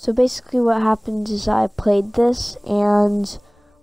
So basically, what happened is I played this, and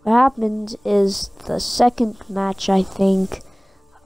what happened is the second match, I think,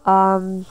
um,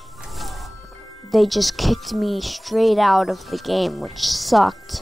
they just kicked me straight out of the game, which sucked.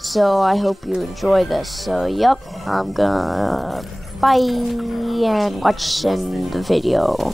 So I hope you enjoy this. So, yep, I'm gonna bye and watch in the video.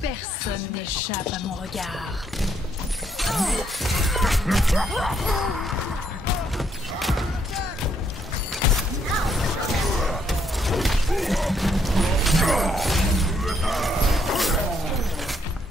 Personne n'échappe à mon regard.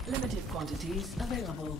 Limited quantities available.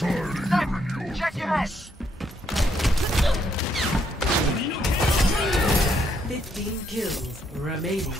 Check your head. Fifteen kills remaining.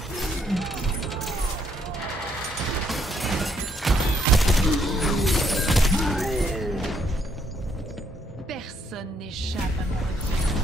Personne n'échappe à mon regard.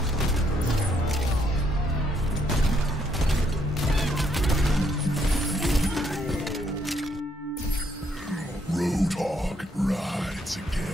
Roadhog rides again.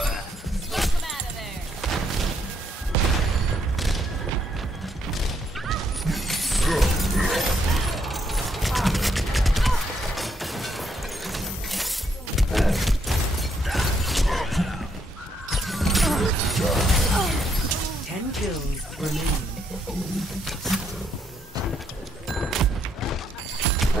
My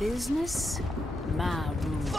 business, my rules.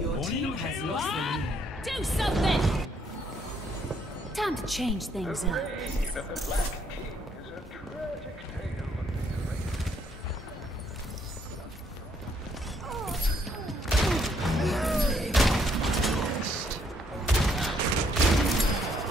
Your team has lost the lead. Do something! Time to change things up.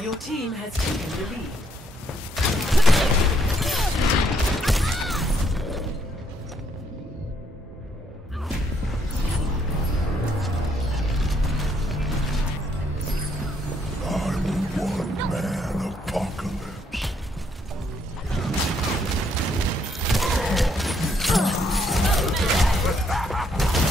Your team has taken the lead.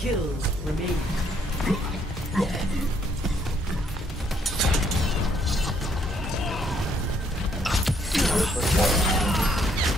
Kills remaining.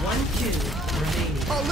One kill remaining. Oh,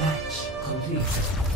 Match complete.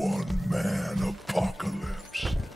I'm a one-man apocalypse.